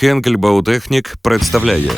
Хенкель Баутехнік представляє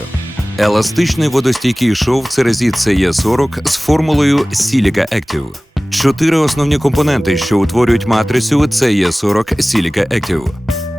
еластичний водостійкий шов Церезіт CE40 з формулою Silica Active. Чотири основні компоненти, що утворюють матрицю CE40 Silica Active.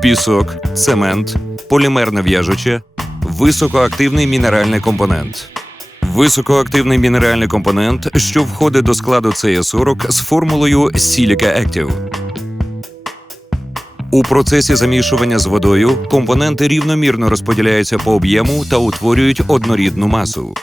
пісок, цемент, полімерне в'яжуче, високоактивний мінеральний компонент. Високоактивний мінеральний компонент, що входить до складу CE40 з формулою Silica Active. У процесі замішування з водою компоненти рівномірно розподіляються по об'єму та утворюють однорідну масу.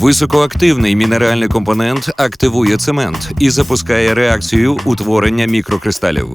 Високоактивний мінеральний компонент активує цемент і запускає реакцію утворення мікрокристалів.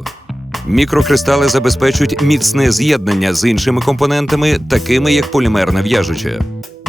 Мікрокристали забезпечують міцне з'єднання з іншими компонентами, такими як полімерне в'яжуче.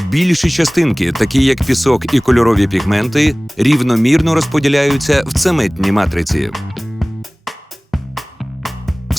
Більші частинки, такі як пісок і кольорові пігменти, рівномірно розподіляються в цементній матриці.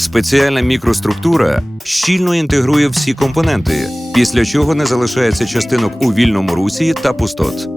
Спеціальна мікроструктура щільно інтегрує всі компоненти, після чого не залишається частинок у вільному русі та пустот.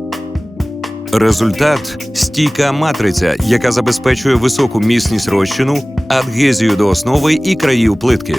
Результат стійка матриця, яка забезпечує високу міцність розчину, адгезію до основи і країв плитки.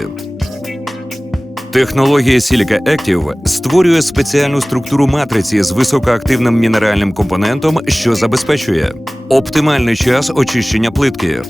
Технологія Silica Active створює спеціальну структуру матриці з високоактивним мінеральним компонентом, що забезпечує оптимальний час очищення плитки,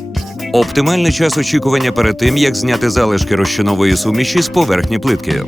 оптимальний час очікування перед тим, як зняти залишки розчинової суміші з поверхні плитки,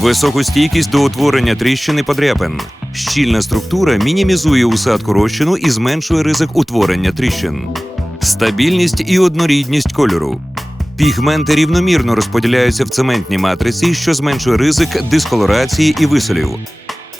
високу стійкість до утворення тріщин і подряпин. Щільна структура мінімізує усадку розчину і зменшує ризик утворення тріщин, стабільність і однорідність кольору. Пігменти рівномірно розподіляються в цементній матриці, що зменшує ризик дисколорації і висолів.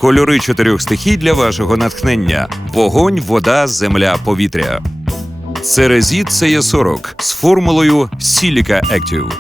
Кольори чотирьох стихій для вашого натхнення: вогонь, вода, земля, повітря. Церезіт CE40 з формулою Silica Active.